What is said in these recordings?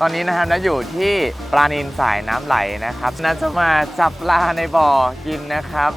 ตอนนี้นะครับนะอยู่ที่ปลานินสายน้ำไหลนะครับนะจะมาจับปลาในบ่อกินนะครับ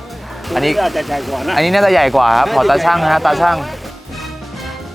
อันนี้อาจจะใหญ่กว่านะอันนี้น่าจะใหญ่กว่าครับขอตาช่างนะฮะตาช่าง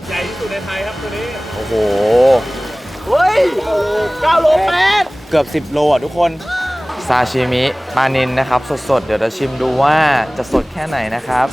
ใหญ่ที่สุดในไทยครับตัวนี้โอ้โหเฮ้ย9โลแปดเกือบ 10 โลอะทุกคนซาชิมิปลานินนะครับ สดๆ เดี๋ยวเราชิมดูว่าจะสดแค่ไหนนะครับ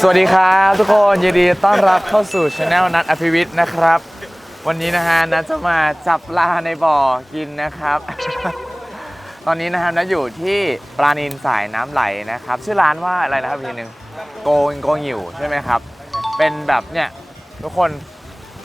สวัสดีครับทุกคนยินดีต้อนรับเข้าสู่ช anel นัทอภิวิทย์นะครับ วันนี้นะฮะนัทจะมาจับปลาในบ่อกินนะครับ ตอนนี้นะครับนัทอยู่ที่ปลานินสายน้ำไหลนะครับ ชื่อร้านว่าอะไรนะครับพี่หนึ่งโกงโกงหิวใช่ไหมครับ เป็นแบบเนี่ยทุกคน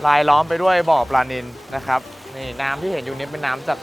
ลายล้อมไปด้วยบ่อปลานินนะครับนี่น้ำที่เห็นอยู่นี้เป็นน้ำจาก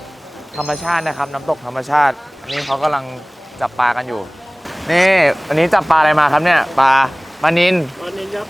ธรรมชาตินะครับ น้ำตกธรรมชาติอันนี่เขากำลังจับปลากันอยู่ นี่อันนี้จับปลาอะไรมาครับเนี่ยปลาปลานินตอนนี้ครับ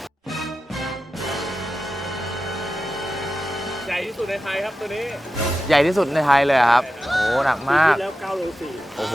ใหญ่ที่สุดในไทยครับตัวนี้ใหญ่ที่สุดในไทยเลยอะครับโอ้โหหนักมากปีที่แล้ว9โล4โอ้โห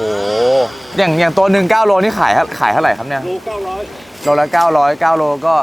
อย่างอย่างตัวหนึ่ง9โลนี่ขายขายเท่าไหร่ครับเนี่ยโล900โลละ900 9โลก็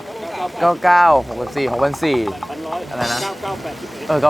99 64 6,400 1,100อะไรนะ 9981เออ9981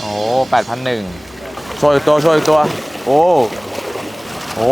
โอ้แปดพันหนึ่งโชว์อีกตัวโชว์อีกตัว โอ้ โห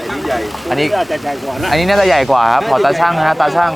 อันนี้ใหญ่อันนี้อาจจะใหญ่กว่านะอันนี้น่าจะใหญ่กว่าครับขอตาช่างนะฮะตาช่าง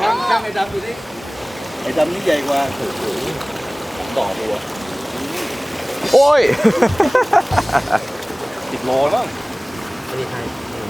ช่างช่างไอ้ดำตัวนี้ไอ้ดำนี่ใหญ่กว่าต่อตัวโอ้ยสิบโลแล้ว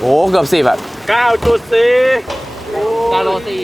โอ้เกือบสิบอะ9.4กาโลซี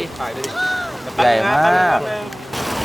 ใหญ่มาก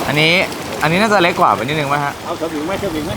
อันนี้อันนี้น่าจะเล็กกว่าไปนิดนึงไหมฮะเอาสวิงไหมสวิงไหม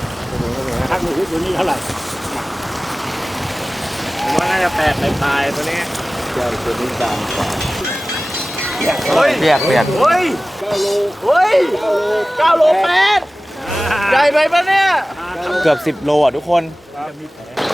ทักมือถือตัวนี้เท่าไหร่ ผมว่าน่าจะแปดในปลายตัวนี้เจ้าตัวนี้ดำกว่าเฮ้ยเรียกเรียกเฮ้ยเก้าโลเฮ้ยเก้าโลแปดใหญ่ไปปะเนี่ย เกือบสิบโลอะทุกคน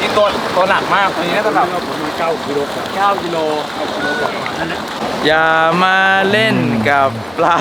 นี่ตัวตัวหนักมากตัวนี้น่าจะแบบผมมีเก้ากิโลกว่า9กิโลอย่ามาเล่นกับปลา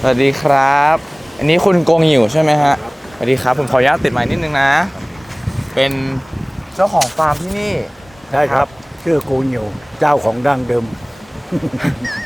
สวัสดีครับ อันนี้คุณโกงหิวใช่ไหมฮะ สวัสดีครับ ผมขออนุญาตติดไม้นิดนึงนะ เป็นเจ้าของฟาร์มที่นี่ ใช่ครับ ชื่อกูเหนียวเจ้าของดั้งเดิม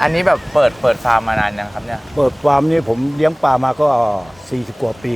อันนี้แบบเปิดเปิดฟาร์มมานานยังครับเนี่ย เปิดฟาร์มนี่ผมเลี้ยงปลามาก็ 40 กว่าปี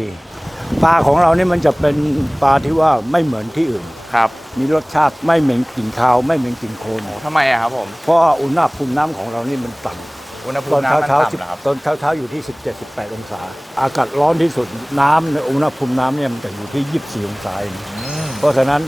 ปลาของเรานี่มันจะเป็นปลาที่ว่าไม่เหมือนที่อื่น ครับมีรสชาติไม่เหม็นกลิ่นคาวไม่เหม็นกลิ่นโคลนทำไมอะครับผม เพราะว่าอุณหภูมิน้ำของเรานี่มันต่ำ อุณหภูตอมินน้ำมันเช้าต่ำๆสิบนะครับ ตอนเช้าเช้าๆอยู่ที่ 17 18 องศา อากาศร้อนที่สุดน้ำในอุณหภูมิน้ำเนี่ยมันจะอยู่ที่ 24 องศาเองอืม เพราะฉะนั้น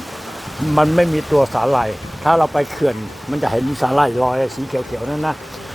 มันไม่มีตัวสาหร่าย ถ้าเราไปเขื่อนมันจะเห็นสาหร่ายลอยสีเขียวๆนั่นนะ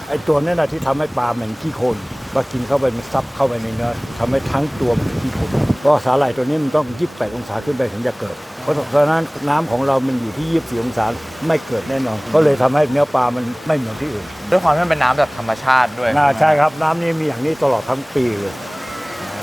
ไอตัวนั่นนะที่ทำให้ปลาเหม็นขี้โคลนพอกินเข้าไปมันซับเข้าไปในเนื้อทำให้ทั้งตัวมันเป็นขี้โคลนเพราะสาหร่ายตัวนี้มันต้อง28องศาขึ้นไปถึงจะเกิด เพราะฉะนั้นน้ำของเรามันอยู่ที่24องศาไม่เกิดแน่นอน ก็เลยทำให้เนื้อปลามันไม่เหมือนที่อื่น ด้วยความที่มันเป็นน้ำแบบธรรมชาติด้วยน่าใช่ครับน้ำนี่มีอย่างนี้ตลอดทั้งปีเลย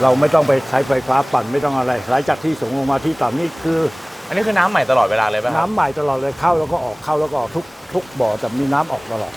เราไม่ต้องไปใช้ไฟฟ้าปั่นไม่ต้องอะไรไหลจากที่สูงลงมาที่ต่ำนี่คือ อันนี้คือน้ำใหม่ตลอดเวลาเลยป่ะครับน้ำใหม่ตลอดเลยเข้าแล้วก็ออกเข้าแล้วก็ออกทุกทุกบ่อจะมีน้ำออกตลอด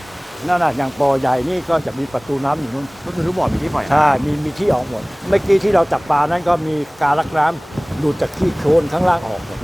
นั่นน่ะอย่างบ่อใหญ่นี่ก็จะมีประตูน้ำอยู่นู้นก็คือทุกบ่อมีที่ปล่อยน้ำใช่มีมีที่ออกหมดเมื่อกี้ที่เราจับปลานั้นก็มีการลักน้ำดูดจากขี้โคลนข้างล่างออกหมด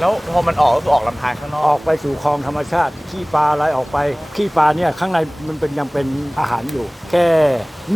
แล้วพอมันออกก็คือออกลำธารข้างนออกอกไปสู่คลองธรรมชาติขี้ปลาอะไรออกไปขี้ปลาเนี่ยข้างในมันเป็นยังเป็นอาหารอยู่ แค่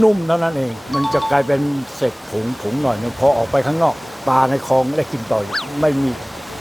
นุ่มเท่านั้นเอง มันจะกลายเป็นเศษผงผงหน่อยนึงพอออกไปข้างนอก ปลาในคลองได้กินต่ออยู่ไม่มี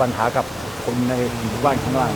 ปัญหากับคนในหมู่บ้านข้างล่าง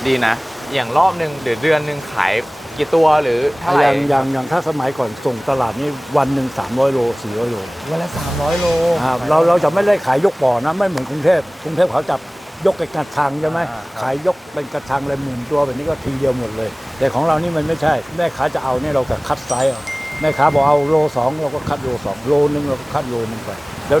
ดีนะ อย่างรอบหนึ่งหรือเดือนหนึ่งขายกี่ตัวหรือเท่าไหอร่ย่างอย่างอย่างถ้าสมัยก่อนส่งตลาดนี่วันหนึ่ง300โล400โลวันละ300 โลครับเราเราจะไม่ได้ขายยกบ่อนะไม่เหมือนกรุงเทพกรุงเทพเขาจับยกเป็นกระชังใช่ไหมอ่าครับขายยกเป็นกระชังเลยหมื่นตัวแบบนี้ก็ทีเดียวหมดเลย แต่ของเรานี่มันไม่ใช่แม่ค้าจะเอาเนี่ยเราก็คัดไซส์เอา แม่ค้าบอกเอาโลสองเราก็คัดโลสองโลนึงเราก็คัดโลนึงไป แล้ว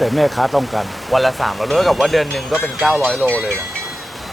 แต่แม่ค้าต้องการ วันละ300โลเท่ากับว่าเดือนหนึ่งก็เป็น 900 โลเลยนะ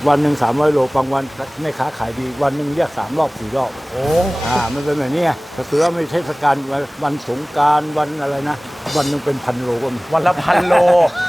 วันหนึ่ง300โลบางวันแม่ค้าขายดี วันหนึ่งเรียกสามรอบสี่รอบโอ้อ่ามันเป็นแบบนี้ไงก็คือว่าไม่เทศกาลวันสงกรารวันอะไรนะ วันหนึงเป็นพันโลก็มีวันละพันโล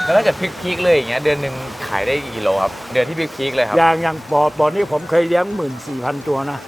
แล้วถ้าเกิดพีคๆเลยอย่างเงี้ยเดือนหนึ่งขายได้กี่กิโลครับ เดือนที่พีคๆเลยครับ อย่างอย่างบ่อบ่อนี้ผมเคยเลี้ยงหมื่นสี่พันตัวนะ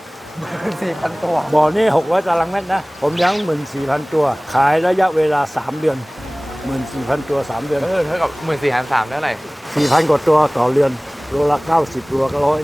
4,000ตัว บ่อนี้หกร้อยตารางเมตรนะ ผมเลี้ยงหมื่นสี่พันตัว ขายระยะเวลาสามเดือนหมื่นสี่พันตัวสามเดือนเออเท่ากับ1 4 0 0 3ได้เท่าไหร่สี่พันกว่าตัวต่อเรือนโลละเก้าสิบโลละร้อย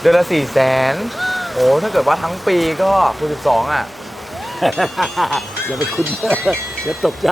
เดือนละสี่แสนโอ้ถ้าเกิดว่าทั้งปีก็คูณสิบสองอะ อย่าไปคุณเดี๋ยวตกใจ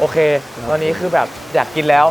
โอเคตอนนี้คือแบบอยากกินแล้ว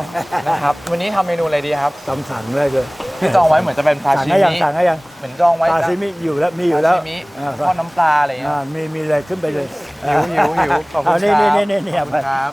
นะครับ วันนี้ทำเมนูอะไรดีครับตำสั่งได้เลยที่จองไว้เหมือนจะเป็นซาสั่งชิให้ยังมิสั่งให้ยังเหมือนจองไว้ซาซิมิอยู่แล้วมีอยู่แล้วซาชิมิอ่าทอดน้ำปลาอะไรอย่างเงี้ยอ่ามีมีอะไรขึ้นไปเลยหิวหิวหิวขอบคุณเอานี่ครับนี่นี่นี่ขอเอาบไป คุณครับ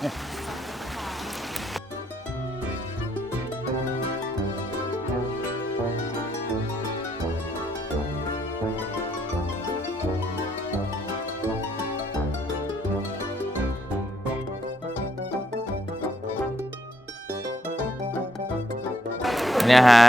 เนี่ยฮะ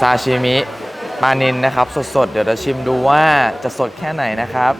ซาชิมิปลานินนะครับ สดๆ เดี๋ยวเราชิมดูว่าจะสดแค่ไหนนะครับ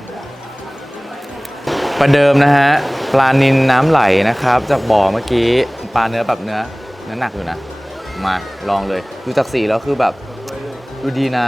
ประเดิมนะฮะปลานินน้ำไหลนะครับ จากบ่อเมื่อกี้ปลาเนื้อแบบเนื้อเนื้อหนักอยู่นะ มาลองเลยดูจากสีแล้วคือแบบดูดีนะ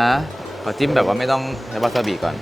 ขอจิ้มแบบว่าไม่ต้องใช้วาซาบิก่อน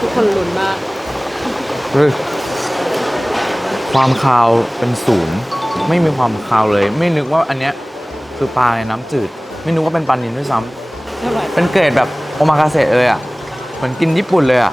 ทุกคนลุ้นมากเฮ้ย ความคาวเป็นศูนย์ไม่มีความคาวเลย ไม่นึกว่าอันเนี้ยคือปลาในน้ำจืด ไม่นึกว่าเป็นปลานินด้วยซ้ำอร่อยเป็นเกรดแบบโอมากาเสะเลยอะเหมือนกินญี่ปุ่นเลยอะ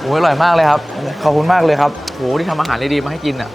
โอ้ยอร่อยมากเลยครับ ขอบคุณมากเลยครับโหที่ทำอาหารดีๆมาให้กินอะ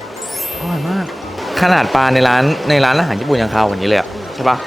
อร่อยมาก ขนาดปลาในร้านในร้านอาหารญี่ปุ่นยังคาวกว่านี้เลยอะใช่ปะ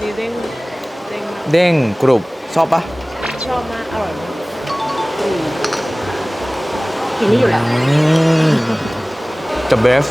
นี่เด้งเด้งมากเด้งกรุบชอบปะชอบมาก อร่อยมากอืมกินไม่อยู่แล้ว จะเบฟ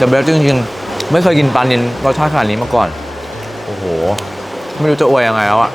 จะเบฟจริงๆ ไม่เคยกินปลานินรสชาติขนาดนี้มาก่อน โอ้โห ไม่รู้จะอวยยังไงแล้วอะ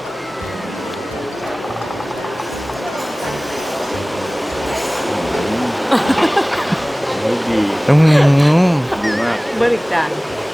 ดีอื้อหือดีมากเบอร์อีกจาน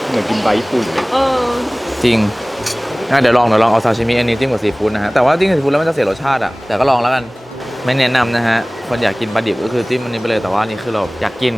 เหมือนกินใบญี่ปุ่นเลยเออจริงอะเดี๋ยวลองเดี๋ยวลองเอาซาชิมิอันนี้จิ้มกับซีฟู้ดนะฮะ แต่ว่าจิ้มกับซีฟู้ดแล้วมันจะเสียรสชาติอะ แต่ก็ลองแล้วกัน ไม่แนะนำนะฮะ คนอยากกินปลาดิบก็คือจิ้มอันนี้ไปเลย แต่ว่าอันนี่คือเราอยากกิน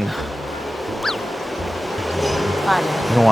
ายแล้วนัว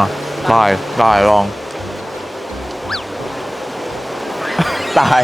ตายตายลอง ตาย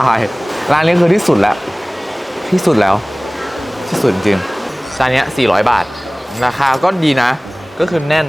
ตาย ร้านนี้คือที่สุดแล้ว ที่สุดแล้ว ที่สุดจริงจานเนี้ย400 บาท ราคาก็ดีนะ ก็คือแน่น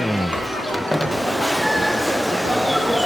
อ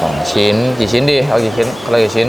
สองชิ้น กี่ชิ้นดี เอากี่ชิ้นคนละกี่ชิ้น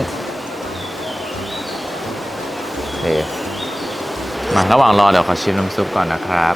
มาระหว่างรอเดี๋ยวขอชิมน้ำซุปก่อนนะครับ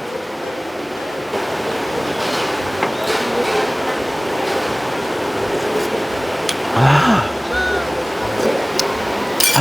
อ่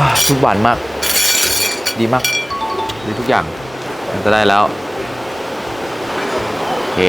าซุปหวานมาก ดีมาก ดีทุกอย่าง มันจะได้แล้ว โอเค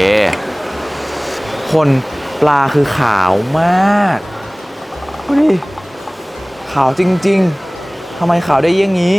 คนปลาคือขาวมากดูดิขาวจริง ๆทำไมขาวได้เยี่ยงนี้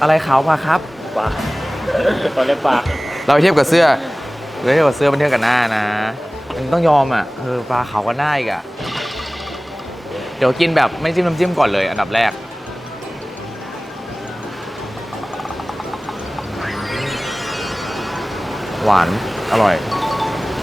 อะไรขาวกว่าครับปลาตอนนี้ปลาเราเทียบกับเสื้อเราเทียบกับเสื้อมันเทียบกับหน้านะมันต้องยอมอะเออปลาขาวกว่าหน้าอีกอะ เดี๋ยวกินแบบไม่จิ้มน้ำจิ้มก่อนเลยอันดับแรก หวาน อร่อย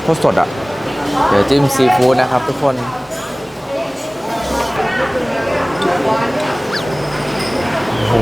โคตรสดอะ เดี๋ยวจิ้มซีฟู้ดนะครับทุกคนโอ้โห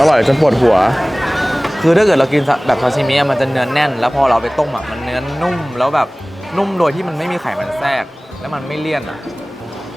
อร่อยจนปวดหัว คือถ้าเกิดเรากินแบบซาชิมิมันจะเนื้อแน่น แล้วพอเราไปต้มอะมันเนื้อนุ่มแล้วแบบนุ่มโดยที่มันไม่มีไขมันแทรก แล้วมันไม่เลี่ยนอะ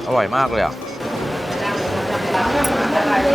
อร่อยมากเลยอะ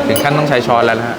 ถึงขั้นต้องใช้ช้อนแล้วนะฮะ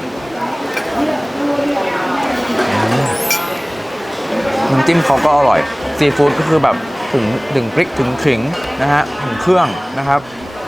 น้ำจิ้มเขาก็อร่อย ซีฟู้ดก็คือแบบถึงถึงพริกถึงขิงนะฮะถึงเครื่องนะครับ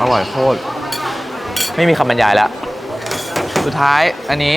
อร่อยโคตร ไม่มีคำบรรยายแล้ว สุดท้ายอันนี้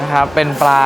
นะครับเป็นปลา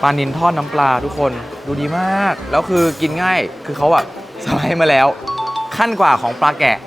ปลานินทอดน้ำปลาทุกคนดูดีมาก แล้วคือกินง่ายคือเขาแบบ สไลด์มาแล้ว ขั้นกว่าของปลาแกะ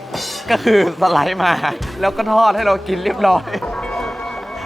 ก็คือสไลด์มา แล้วก็ทอดให้เรากินเรียบร้อย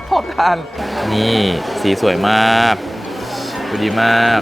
ทอดทาน นี่สีสวยมากดูดีมาก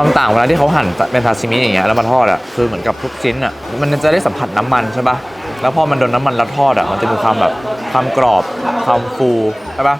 ความต่างเวลาที่เขาหั่นเป็นซาซิมิอย่างเงี้ยแล้วมาทอดอะคือเหมือนกับทุกชิ้นอะมันจะได้สัมผัสน้ำมันใช่ปะแล้วพอมันโดนน้ำมันแล้วทอดอะมันจะมีความแบบความกรอบความฟูใช่ปะ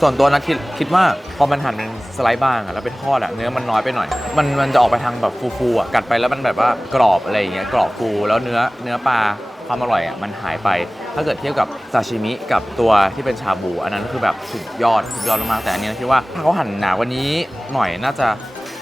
ส่วนตัวนะคิดคิดว่าพอมันหั่นเป็นสไลด์บ้างอะแล้วไปทอดอะเนื้อมันน้อยไปหน่อย มันมันจะออกไปทางแบบฟูๆอะกัดไปแล้วมันแบบว่ากรอบอะไรอย่างเงี้ยกรอบฟูแล้วเนื้อเนื้อปลาความอร่อยอะมันหายไป ถ้าเกิดเทียบกับซาชิมิกับตัวที่เป็นชาบู อันนั้นคือแบบสุดยอดสุดยอดมากแต่อันนี้นะคิดว่าถ้าเขาหั่นหนากว่านี้หน่อยน่าจะ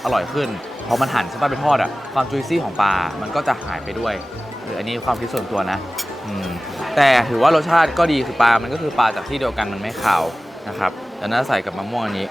อร่อยขึ้นพอมันหั่นใช่ป่ะไปทอดอะความจุยซี่ของปลา มันก็จะหายไปด้วยหรืออันนี้ความคิดส่วนตัวนะอืมแต่ถือว่ารสชาติก็ดีคือปลา มันก็คือปลาจากที่เดียวกันมันไม่ขาวนะครับแต่น่าใส่กับมะม่วงอันนี้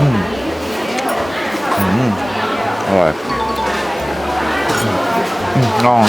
อืมอืมอร่อยลอง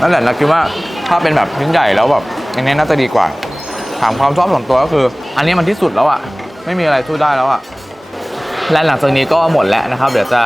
นั่นแหละเราคิดว่าถ้าเป็นแบบชิ้นใหญ่แล้วแบบอันนี้น่าจะดีกว่า ถามความชอบส่วนตัวก็คือ อันนี้มันที่สุดแล้วอะไม่มีอะไรสู้ได้แล้วอะและหลังจากนี้ก็หมดแล้วนะครับ เดี๋ยวจะ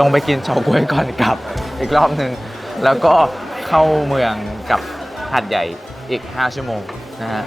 ลงไปกินเฉาก๊วยก่อนกลับอีกรอบหนึ่งแล้วก็เข้าเมืองกับหัดใหญ่อีก 5 ชั่วโมงนะฮะ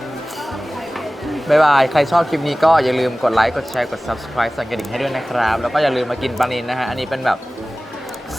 บายบาย ใครชอบคลิปนี้ก็อย่าลืมกดไลค์ กดแชร์ กด subscribe สั่นกระดิ่งให้ด้วยนะครับ แล้วก็อย่าลืมมากินปลานินนะฮะ อันนี้เป็นแบบ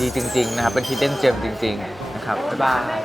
ดีจริง ๆ นะครับ เป็น hidden gem จริง ๆ นะครับ บ๊ายบาย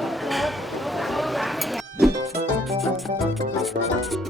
Thank you.